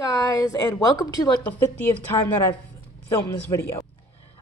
guys and welcome to like the 50th time that I've filmed this video.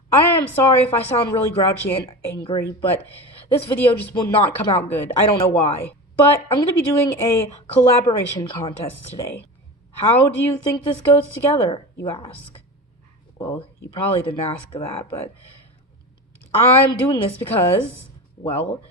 I am sorry if I sound really grouchy and angry, but this video just will not come out good. I don't know why. But I'm going to be doing a collaboration contest today. How do you think this goes together, you ask? Well, you probably didn't ask that, but I'm doing this because, well,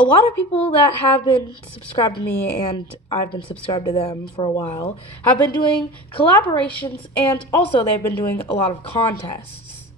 a lot of people that have been subscribed to me and I've been subscribed to them for a while have been doing collaborations and also they've been doing a lot of contests.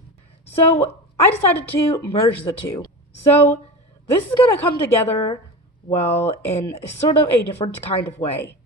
So I decided to merge the two. So this is going to come together, well, in sort of a different kind of way.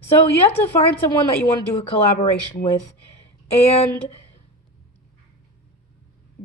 So you have to find someone that you want to do a collaboration with and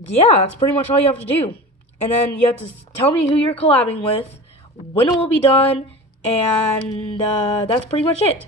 yeah, that's pretty much all you have to do and then you have to tell me who you're collabing with, when it will be done, and uh, that's pretty much it.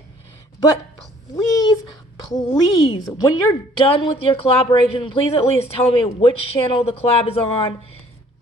But please, please, when you're done with your collaboration, please at least tell me which channel the collab is on,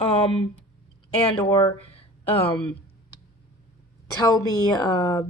um, and or um, tell me uh,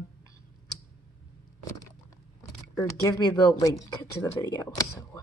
or give me the link to the video. So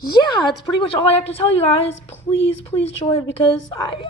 yeah, that's pretty much all I have to tell you guys. Please, please join because I,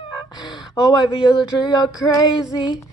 all my videos are turning out crazy.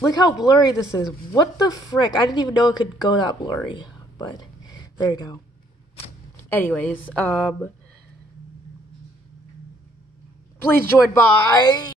Look how blurry this is. What the frick? I didn't even know it could go that blurry. But there you go. Anyways, um, please join. Bye.